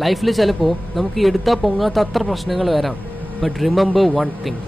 ലൈഫിൽ ചിലപ്പോൾ നമുക്ക് എടുത്താൽ പൊങ്ങാത്ത അത്ര പ്രശ്നങ്ങൾ വരാം. But remember one thing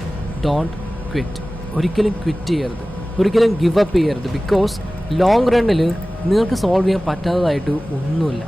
don't quit ഒരിക്കലും ക്വിറ്റ് ചെയ്യരുത്. ഒരിക്കലും ഗിവ് അപ്പ് ചെയ്യരുത്. ബിക്കോസ് ലോങ് റണ്ണിൽ നിങ്ങൾക്ക് സോൾവ് ചെയ്യാൻ പറ്റാത്തതായിട്ട് ഒന്നുമില്ല.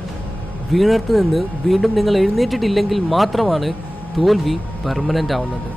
വീണർത്ത് നിന്ന് വീണ്ടും നിങ്ങൾ എഴുന്നേറ്റിട്ടില്ലെങ്കിൽ മാത്രമാണ് തോൽവി പെർമനന്റ് ആവുന്നത്.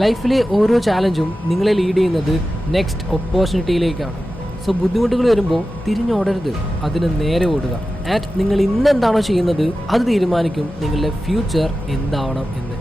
ലൈഫിലെ ഓരോ ചാലഞ്ചും നിങ്ങളെ ലീഡ് ചെയ്യുന്നത് നെക്സ്റ്റ് ഓപ്പർച്യൂണിറ്റിയിലേക്കാണ് സോ ബുദ്ധിമുട്ടുകൾ വരുമ്പോൾ തിരിഞ്ഞോടരുത് അതിന് നേരെ ഓടുക. ആറ്റ് നിങ്ങൾ ഇന്ന് എന്താണോ ചെയ്യുന്നത് അത് തീരുമാനിക്കും നിങ്ങളുടെ ഫ്യൂച്ചർ എന്താവണം എന്ന്.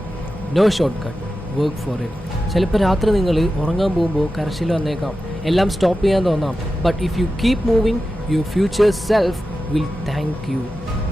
No shortcut work for it ചിലപ്പോൾ രാത്രി നിങ്ങൾ ഉറങ്ങാൻ പോകുമ്പോൾ കരച്ചിൽ വന്നേക്കാം. എല്ലാം സ്റ്റോപ്പ് ചെയ്യാൻ തോന്നാം. But if you keep moving you future self will thank you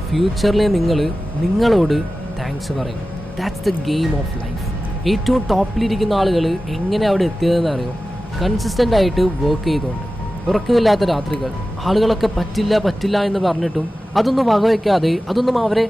ഫ്യൂച്ചറിലെ നിങ്ങൾ നിങ്ങളോട് താങ്ക്സ് പറയും. That's the game of life ഏറ്റവും ടോപ്പിലിരിക്കുന്ന ആളുകൾ എങ്ങനെ അവിടെ എത്തിയതെന്ന് അറിയോ? കൺസിസ്റ്റന്റ് ആയിട്ട് വർക്ക് ചെയ്തുകൊണ്ട് ഉറക്കമില്ലാത്ത രാത്രികൾ. ആളുകളൊക്കെ പറ്റില്ല പറ്റില്ല എന്ന് പറഞ്ഞിട്ടും അതൊന്നും വകവയ്ക്കാതെ അതൊന്നും അവരെ